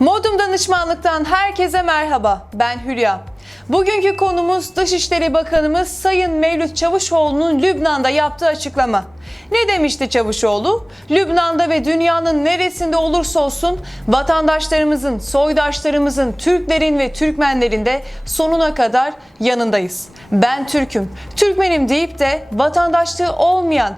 Modum Danışmanlık'tan herkese merhaba. Ben Hülya. Bugünkü konumuz Dışişleri Bakanımız Sayın Mevlüt Çavuşoğlu'nun Lübnan'da yaptığı açıklama. Ne demişti Çavuşoğlu? Lübnan'da ve dünyanın neresinde olursa olsun vatandaşlarımızın, soydaşlarımızın, Türklerin ve Türkmenlerin de sonuna kadar yanındayız. Ben Türk'üm, Türkmenim deyip de vatandaşlığı olmayan,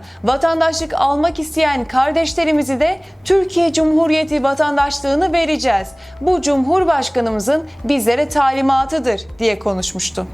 vatandaşlık almak isteyen kardeşlerimizi de Türkiye Cumhuriyeti vatandaşlığını vereceğiz. Bu Cumhurbaşkanımızın bizlere talimatıdır diye konuşmuştu.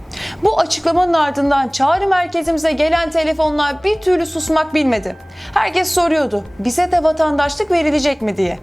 Bu açıklamanın ardından çağrı merkezimize gelen telefonlar bir türlü susmak bilmedi. Herkes soruyordu bize de vatandaşlık verilecek mi diye.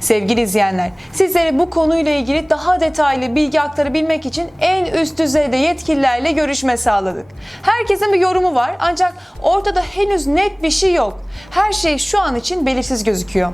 Sevgili izleyenler, sizlere bu konuyla ilgili daha detaylı bilgi aktarabilmek için en üst düzeyde yetkililerle görüşme sağladık. Herkesin bir yorumu var ancak ortada henüz net bir şey yok. Her şey şu an için belirsiz gözüküyor.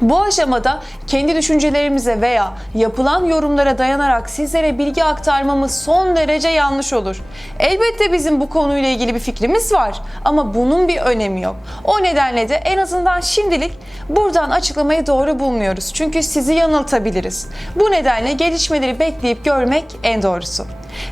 Bu aşamada kendi düşüncelerimize veya yapılan yorumlara dayanarak sizlere bilgi aktarmamız son derece yanlış olur. Elbette bizim bu konuyla ilgili bir fikrimiz var ama bunun bir önemi yok. O nedenle de en azından şimdilik buradan açıklamayı doğru bulmuyoruz. Çünkü sizi yanıltabiliriz. Bu nedenle gelişmeleri bekleyip görmek en doğrusu.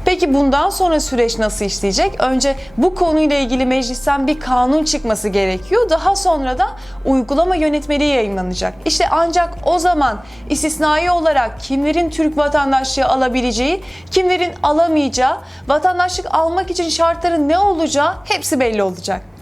Peki bundan sonra süreç nasıl işleyecek? Önce bu konuyla ilgili meclisten bir kanun çıkması gerekiyor. Daha sonra da uygulama yönetmeliği yayınlanacak. İşte ancak o zaman istisnai olarak kimlerin Türk vatandaşlığı alabileceği, kimlerin alamayacağı, vatandaşlık almak için şartların ne olacağı hepsi belli olacak.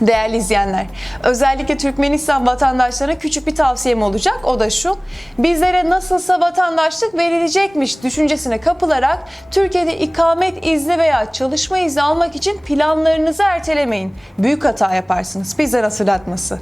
Değerli izleyenler, özellikle Türkmenistan vatandaşlarına küçük bir tavsiyem olacak. O da şu, bizlere nasılsa vatandaşlık verilecekmiş düşüncesine kapılarak Türkiye'de ikamet izni veya çalışma izni almak için planlarınızı ertelemeyin. Büyük hata yaparsınız. Bizden hatırlatması.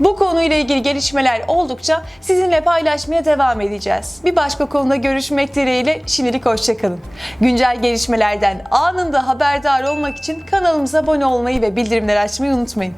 Bu konuyla ilgili gelişmeler oldukça sizinle paylaşmaya devam edeceğiz. Bir başka konuda görüşmek dileğiyle şimdilik hoşçakalın. Güncel gelişmelerden anında haberdar olmak için kanalımıza abone olmayı ve bildirimleri açmayı unutmayın. me.